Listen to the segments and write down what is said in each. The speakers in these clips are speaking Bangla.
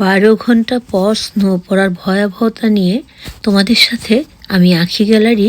বারো ঘণ্টা পর স্নো পড়ার ভয়াবহতা নিয়ে তোমাদের সাথে আমি আঁখি গ্যালারি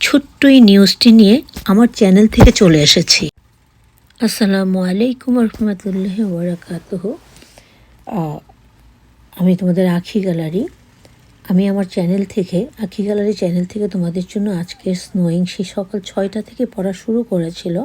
ছোট্ট এই নিউজটি নিয়ে আমার চ্যানেল থেকে চলে এসেছি। আসসালামু আলাইকুম রহমতুল্লাহ ওবরাকাতহ আমি তোমাদের আঁখি গ্যালারি। আমি আমার চ্যানেল থেকে, আঁখি গ্যালারি চ্যানেল থেকে তোমাদের জন্য আজকের স্নোয়িং সেই সকাল ছয়টা থেকে পড়া শুরু করেছিল।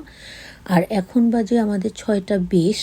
আর এখন বাজে আমাদের ছয়টা বিশ।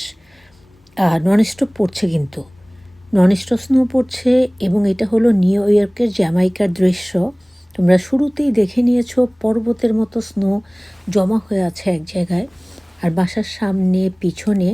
নন স্টপ পড়ছে কিন্তু। নন স্টপ স্নো পড়ছে এবং এটা হলো নিউ ইয়র্কের জ্যামাইকার দৃশ্য। তোমরা শুরুতেই দেখে নিয়েছো পর্বতের মতো স্নো জমা হয়ে আছে এক জায়গায় আর বাসার সামনে, পিছনে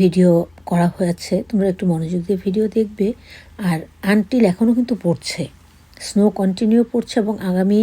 ভিডিও করা হয়েছে। তোমরা একটু মনোযোগ দিয়ে ভিডিও দেখবে। আর আনটিল এখনও কিন্তু পড়ছে। স্নো কন্টিনিউ পড়ছে এবং আগামী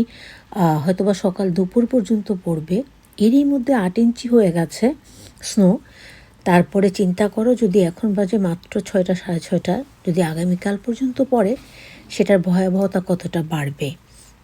হয়তোবা সকাল দুপুর পর্যন্ত পড়বে। এরই মধ্যে আট ইঞ্চি হয়ে গেছে স্নো। তারপরে চিন্তা করো যদি এখন বাজে মাত্র ছয়টা, সাড়ে ছয়টা, যদি আগামীকাল পর্যন্ত পড়ে, সেটার ভয়াবহতা কতটা বাড়বে?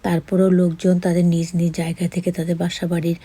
তারপরেও লোকজন তাদের নিজ নিজ জায়গা থেকে তাদের বাসা বাড়ির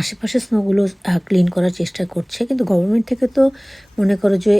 আশেপাশে স্নোগুলো ক্লিন করার চেষ্টা করছে। কিন্তু গভর্নমেন্ট থেকে তো মনে করো যে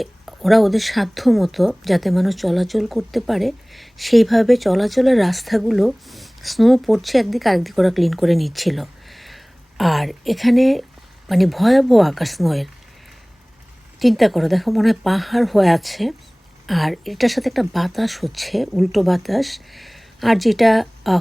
ওরা ওদের সাধ্য মতো যাতে মানুষ চলাচল করতে পারে, সেইভাবে চলাচলের রাস্তাগুলো স্নো পড়ছে একদিকে আরেকদিকে ওরা ক্লিন করে নিচ্ছিল। আর এখানে মানে ভয়াবহ আকাশ স্নোয়ের চিন্তা করো, দেখো মনে হয় পাহাড় হয়ে আছে, আর এটার সাথে একটা বাতাস হচ্ছে, উল্টো বাতাস, আর যেটা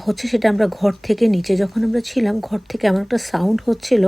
হচ্ছে সেটা আমরা ঘর থেকে নিচে যখন আমরা ছিলাম, ঘর থেকে এমন একটা সাউন্ড হচ্ছিল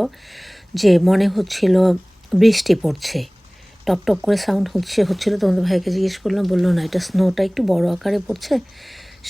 যে মনে হচ্ছিল বৃষ্টি পড়ছে। টপ টপ করে সাউন্ড হচ্ছে, হচ্ছিল, তোমাদের ভাইকে জিজ্ঞেস করলাম, বলল, না, এটা স্নোটা একটু বড় আকারে পড়ছে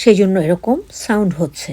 সেই জন্য এরকম সাউন্ড হচ্ছে।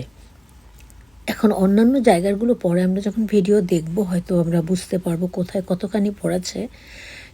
এখন অন্যান্য জায়গাগুলো পরে আমরা যখন ভিডিও দেখব, হয়তো আমরা বুঝতে পারব কোথায় কতখানি পড়েছে।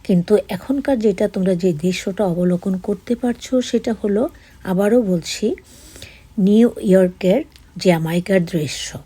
কিন্তু এখনকার যেটা তোমরা যে দৃশ্যটা অবলোকন করতে পারছ, সেটা হলো, আবারও বলছি, নিউ ইয়র্কের জ্যামাইকার দৃশ্য।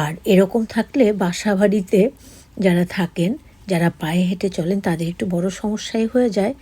আর এরকম থাকলে বাসা বাড়িতে যারা থাকেন, যারা পায়ে হেঁটে চলেন, তাদের একটু বড় সমস্যাই হয়ে যায়।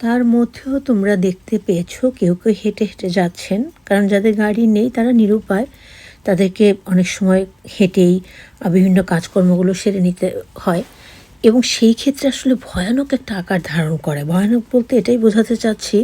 তার মধ্যেও তোমরা দেখতে পেয়েছ, কেউ কেউ হেঁটে হেঁটে যাচ্ছেন, কারণ যাদের গাড়ি নেই, তারা নিরুপায়। তাদেরকে অনেক সময় হেঁটেই, বিভিন্ন কাজকর্মগুলো সেরে নিতে হয়। এবং সেই ক্ষেত্রে আসলে ভয়ানক একটা আকার ধারণ করে। ভয়ানক বলতে এটাই বোঝাতে চাচ্ছি,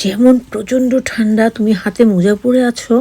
যেমন প্রচণ্ড ঠান্ডা, তুমি হাতে মোজা পরে আছো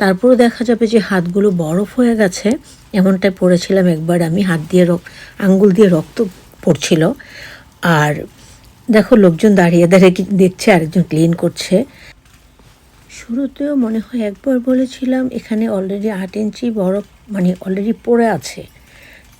তারপরে দেখা যাবে যে হাতগুলো বরফ হয়ে গেছে। এমনটাই পড়েছিলাম একবার, আমি হাত দিয়ে আঙ্গুল দিয়ে রক্ত পড়ছিল। আর দেখো লোকজন দাঁড়িয়ে দাঁড়িয়ে দেখছে, আরেকজন ক্লিন করছে। শুরুতেও মনে হয় একবার বলেছিলাম, এখানে অলরেডি আট ইঞ্চি বরফ মানে অলরেডি পড়ে আছে।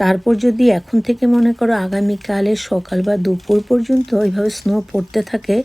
তারপর যদি এখন থেকে মনে করো আগামীকালে সকাল বা দুপুর পর্যন্ত ওইভাবে স্নো পড়তে থাকে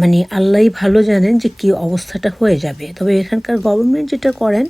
মানে আল্লাহই ভালো জানেন যে কী অবস্থাটা হয়ে যাবে। তবে এখানকার গভর্নমেন্ট যেটা করেন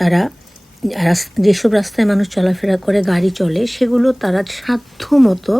তারা যেসব রাস্তায় মানুষ চলাফেরা করে, গাড়ি চলে, সেগুলো তারা সাধ্য মতো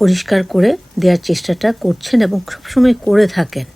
পরিষ্কার করে দেওয়ার চেষ্টাটা করছেন এবং সবসময় করে থাকেন।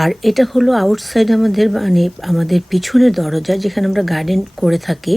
আর এটা হলো আউটসাইড আমাদের মানে আমাদের পিছনের দরজা যেখানে আমরা গার্ডেন করে থাকি।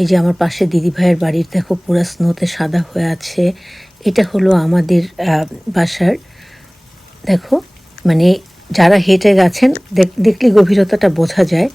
এই যে আমার পাশে দিদি ভাইয়ের বাড়ির দেখো পুরো স্নোতে সাদা হয়ে আছে। এটা হলো আমাদের বাসার। দেখো মানে যারা হেঁটে গেছেন দেখলে গভীরতাটা বোঝা যায়।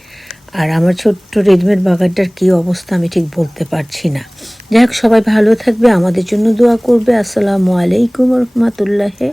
আর আমার ছোট্ট রেডমেড বাগানটার কী অবস্থা আমি ঠিক বলতে পারছি না। যাই হোক, সবাই ভালো থাকবে, আমাদের জন্য দোয়া করবে। আসসালামু আলাইকুম রহমতুল্লাহে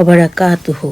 অবরাকাতুহু